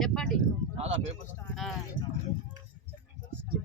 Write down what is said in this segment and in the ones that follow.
చెప్పండి.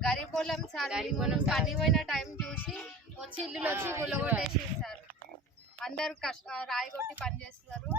గరిపోలం సార్ మేము పని పోయిన టైం చూసి వచ్చి ఇల్లులు వచ్చి గుల్లగొట్టేసి సార్. అందరు కష్ట రాయి కొట్టి పని చేస్తారు.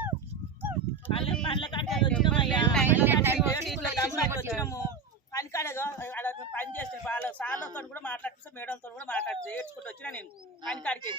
పని కాడేదో ఆడ పని చేస్తే వాళ్ళ సార్లతో కూడా మాట్లాడుతూ మేడంతో కూడా మాట్లాడుతూ ఏడ్చుకుంటూ వచ్చినా నేను. పని కాడికి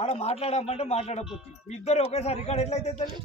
ఆడ మాట్లాడమంటే మాట్లాడకపోతే. మీ ఇద్దరు ఒకేసారి ఇక్కడ ఎట్లయితే తల్లి?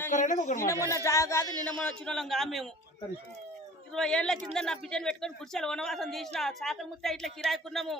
ఒక్కరైనా ఒకరు నిన్న మొన్న జాగా కాదు నిన్న మొన్న వచ్చిన వాళ్ళం కా మేము. ఇరవై ఏళ్ళ కింద నా బిడ్డను పెట్టుకొని కుర్చీలు వనవాసం తీసిన సాకల ముత్త ఇట్లా కిరాయికున్నాము.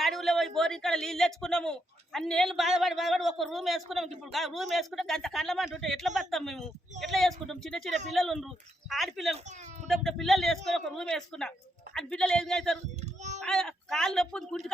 నడువులో పోయి బోర్ ఇక్కడ నీళ్ళు తెచ్చుకున్నాము. అన్ని ఏళ్ళు బాధపడి బాధపడి ఒక రూమ్ వేసుకున్నాం. ఇప్పుడు రూమ్ వేసుకుంటే గంట కళ్ళమంట ఉంటే ఎట్లా బతాం మేము? ఎట్లా వేసుకుంటాం చిన్న చిన్న పిల్లలు ఉండరు. ఆడపిల్లలు పుట్ట పుట్ట పిల్లలు వేసుకొని ఒక రూమ్ వేసుకున్నా. ఆ పిల్లలు ఏం చేస్తారు?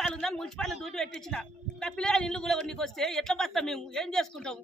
పథకాలు ఉంది, ఉందని మున్సిపాలిటీ దూటి పెట్టించిన. నా ఇల్లు కూడా నీకు వస్తే ఎట్లా పస్తాం మేము? ఏం చేసుకుంటాము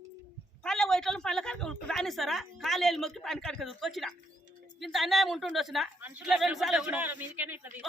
పళ్ళ పోయేటోళ్ళు పళ్ళ కాడికి రానిస్తారా? కాలేలు మొక్కి పని కాడికి వచ్చిన. ఇంత అన్యాయం ఉంటుండే వచ్చిన. ఇట్లా రెండు సార్లు వచ్చినాం.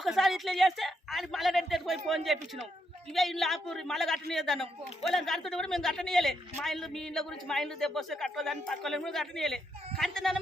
ఒకసారి ఇట్లా చేస్తే ఆయన మళ్ళీ రెడ్డి పోయి ఫోన్ చేయించినాం ఇవే ఇల్లు ఆపూరి మళ్ళీ కట్టనీయద్దన్నాం. వాళ్ళని కడుతుంటే కూడా మేము కట్టనీయలే. మా ఇల్లు మీ ఇండ్ల గురించి మా ఇల్లు దెబ్బ వస్తే కట్టదని పక్కన కూడా కట్టనీయలే. కంటనన్నా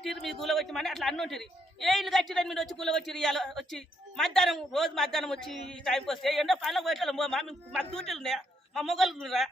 ఇల్లు కట్టిరు మీరు కూలగొట్టమని అట్లా అన్నుంటుంది ఏ ఇల్లు కట్టిరని మీరు వచ్చి కూలగొచ్చిరు ఇవాళ వచ్చి మధ్యాహ్నం రోజు మధ్యాహ్నం వచ్చి ఈ టైంకి వస్తే ఎన్నో పళ్ళ పోయేటోళ్ళం. మా మాకు డ్యూటీలు ఉన్నాయా? మా మొగలు ఉన్నారా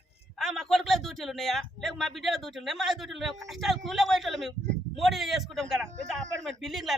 మా కొడుకులకు డ్యూటీలు ఉన్నాయా? లేక మా బిడ్డల డ్యూటీలు ఉన్నాయా? మా డ్యూటీలు ఉన్నాయా? కష్టాలు కూలే పోయేటోళ్ళం మేము. మోడీ చేసుకుంటాం కదా. పెద్ద అపార్ట్మెంట్ బిల్డింగ్ల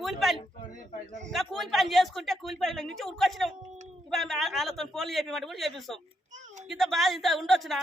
కూలి పని. ఇంకా కూలి పని చేసుకుంటే కూలి పని నుంచి ఉరికొచ్చినాం. వాళ్ళతో ఫోన్లు చెప్పిమంటే కూడా చేపిస్తాం. ఇంత బాధ ఇంత ఉండొచ్చునా?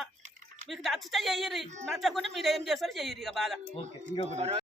మీకు నచ్చితే చెయ్యరు నచ్చకుంటే మీరు ఏం చేస్తారో చెయ్యరు ఇక బాధ